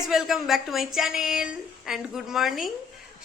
Guys welcome back to my channel and good morning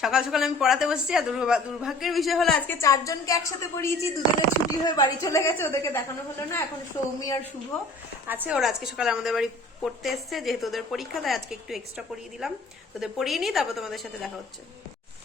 সকাল সকাল আমি পড়াতে বসেছি আর দুর্ভা- দুর্ভাগ্যের বিষয় হলো আজকে চারজনকে একসাথে পড়িয়েছি, দুজনে ছুটি হয়ে বাড়ি চলে গেছে, ওদেরকে দেখানো হলো না। এখন সৌমি আর শুভ আছে, ওরা আজকে সকালে আমাদের বাড়ি পড়তে এসছে, যেহেতু ওদের পরীক্ষা, তাই আজকে একটু এক্সট্রা পড়িয়ে দিলাম। তোদের পড়িয়ে নিই, তারপর তোমাদের সাথে দেখা হচ্ছে।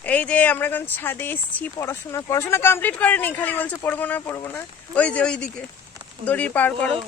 এই যে আমরা এখন ছাদে এসেছি, পড়াশোনা পড়াশোনা কমপ্লিট করেনি, খালি বলছে পড়ব না পড়ব না। ওই যে ওই দিকে দড়ি পার করো।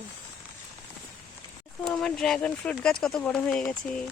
আমার ড্রাগন ফ্রুট গাছ কত বড় হয়ে গেছে।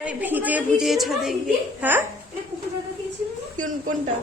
ভিজে ভিজে ছাদে গিয়ে হ্যাঁ? কোন, কোনটা?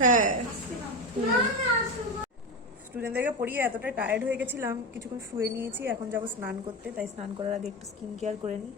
হ্যাঁ। স্টুডেন্টদেরকে পড়িয়ে এতটা টায়ার্ড হয়ে গেছিলাম, কিছুক্ষণ শুয়ে নিয়েছি, এখন যাব স্নান করতে, তাই স্নান করার আগে একটু স্কিন কেয়ার করে নিই।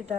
এটা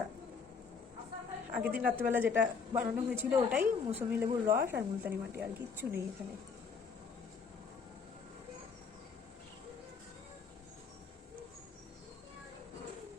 আগের দিন রাত্রেবেলা যেটা বানানো হয়েছিল, ওটাই, মৌসুমি লেবুর রস আর মুলতানি মাটি আর কিচ্ছু নেই এখানে।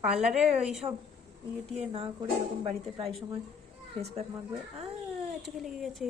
পার্লারে এইসব ইয়ে টিয়ে না করে এরকম বাড়িতে প্রায় সময় ফেস প্যাক মাখবে। চোখে লেগে গেছে।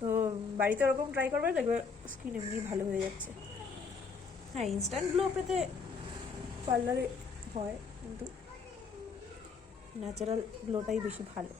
তো বাড়িতে ওরকম ট্রাই করবে, দেখবে স্কিন এমনি ভালো হয়ে যাচ্ছে। হ্যাঁ ইনস্ট্যান্ট গ্লো পেতে পার্লারে হয়, কিন্তু ন্যাচারাল গ্লোটাই বেশি ভালো।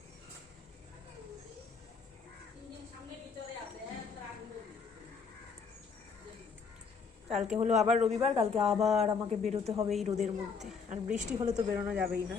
কালকে হলো আবার রবিবার, কালকে আবার আমাকে বেরোতে হবে এই রোদের মধ্যে। আর বৃষ্টি হলে তো বেরোনো যাবেই না।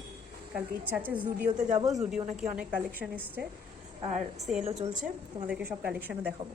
কালকে ইচ্ছা আছে জুডিওতে যাব, জুডিও নাকি অনেক কালেকশন এসছে। আর সেলও চলছে, তোমাদেরকে সব কালেকশনও দেখাবো।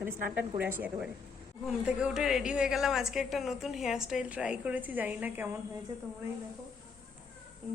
আমি স্নান টান করে আসি একেবারে। ঘুম থেকে উঠে রেডি হয়ে গেলাম। আজকে একটা নতুন হেয়ার স্টাইল ট্রাই করেছি, জানি না কেমন হয়েছে, তোমরাই দেখো।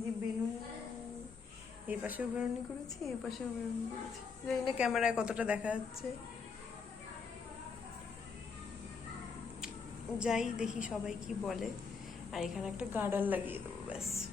যে বেলুন এই পাশেও বেরোনি করেছি এই পাশেও বেরোনি করেছি। জানি না ক্যামেরায় কতটা দেখা যাচ্ছে। যাই দেখি সবাই কি বলে। আর এখানে একটা গার্ডার লাগিয়ে দেবো, ব্যাস।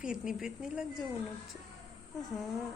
পেতনি পেতনি লাগছে মনে হচ্ছে। হুম।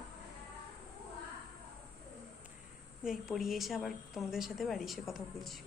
যাই, পড়িয়ে এসে আবার তোমাদের সাথে বাড়ি এসে কথা বলছি।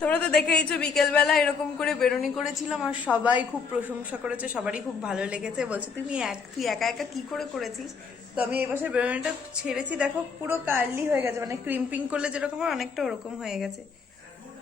তোমরা তো দেখেইছো, বিকেলবেলা এরকম করে বেরোনি করেছিলাম, আর সবাই খুব প্রশংসা করেছে, সবারই খুব ভালো লেগেছে। বলছে, তুমি এক, তুই একা একা কি করে করেছিস? তো আমি এই বছর বেরোনিটা ছেড়েছি। দেখো, পুরো কার্লি হয়ে গেছে মানে ক্রিম্পিং করলে যেরকম হয়, অনেকটা ওরকম হয়ে গেছে।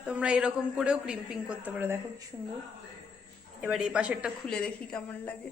তোমরা এরকম করেও ক্রিম্পিং করতে পারো। দেখো কি সুন্দর। এবার এই পাশেরটা খুলে দেখি কেমন লাগে।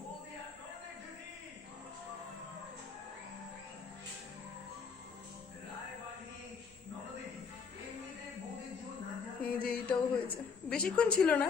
যে হয়েছে। বেশিক্ষণ ছিল না।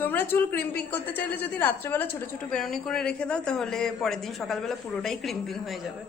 তোমরা চুল ক্রিম্পিং করতে চাইলে যদি রাত্রেবেলা ছোট ছোট বেরোনি করে রেখে দাও, তাহলে পরের দিন সকালবেলা পুরোটাই ক্রিম্পিং হয়ে যাবে।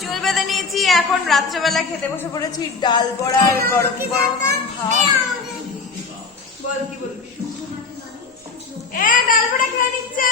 চুল বেঁধে নিয়েছি এখন রাত্রেবেলা খেতে বসে পড়েছি ডাল বড়া আর গরম গরম ভাত। বল কি বলবি? এ ডাল বড়া খেয়ে নিচ্ছে।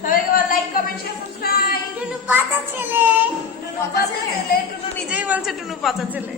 সবাইকে বল like comment share subscribe Tunu পাতা ছেলে। টুনু নিজেই বলছে টুনু পাতা ছেলে।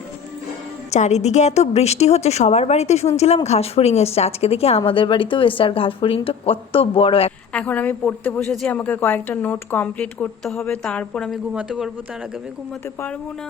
চারিদিকে এত বৃষ্টি হচ্ছে, সবার বাড়িতে শুনছিলাম ঘাস ফড়িং এসছে। আজকে দেখি আমাদের বাড়িতেও এসছে আর ঘাস ফড়িংটা কত বড় এখন আমি পড়তে বসেছি, আমাকে কয়েকটা নোট কমপ্লিট করতে হবে, তারপর আমি ঘুমাতে পারব, তার আগে আমি ঘুমাতে পারব না।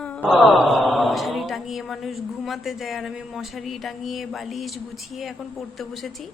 মশারি টাঙিয়ে মানুষ ঘুমাতে যায়, আর আমি মশারি টাঙিয়ে বালিশ গুছিয়ে এখন পড়তে বসেছি।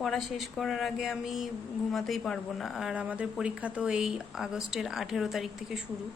পড়া শেষ করার আগে আমি ঘুমাতেই পারব না, আর আমাদের পরীক্ষা তো এই আগস্টের আঠেরো তারিখ থেকে শুরু।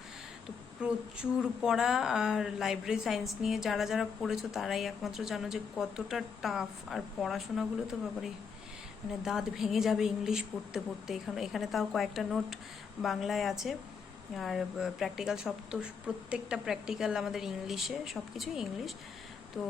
প্রচুর পড়া আর লাইব্রেরি সায়েন্স নিয়ে যারা যারা পড়েছো তারাই একমাত্র জানো যে কতটা টাফ আর পড়াশোনাগুলো তো ব্যাপারে মানে দাঁত ভেঙে যাবে ইংলিশ পড়তে পড়তে। এখানে এখানে তাও কয়েকটা নোট বাংলায় আছে। আর প্র্যাকটিক্যাল সব তো প্রত্যেকটা প্র্যাকটিক্যাল আমাদের ইংলিশে সব কিছুই ইংলিশ তো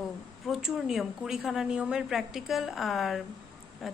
প্রচুর নিয়ম, কুড়িখানা নিয়মের প্র্যাকটিক্যাল আর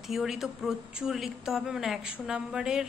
থিওরি তো প্রচুর লিখতে হবে। মানে একশো নাম্বারের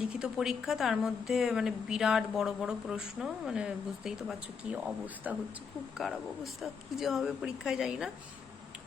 লিখিত পরীক্ষা, তার মধ্যে মানে বিরাট বড় বড় প্রশ্ন মানে বুঝতেই তো পারছ কি অবস্থা হচ্ছে, খুব খারাপ অবস্থা, কি যে হবে পরীক্ষায় যাই না।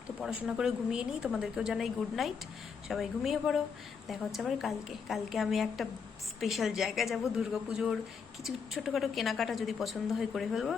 তো পড়াশোনা করে ঘুমিয়ে নিই, তোমাদেরকেও জানাই গুড নাইট সবাই ঘুমিয়ে পড়ো, দেখা হচ্ছে আবার কালকে। কালকে আমি একটা স্পেশাল জায়গায় যাব দুর্গাপুজোর কিছু ছোটোখাটো কেনাকাটা যদি পছন্দ হয় করে ফেলব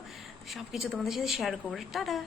সব কিছু তোমাদের সাথে শেয়ার করব। টাটা!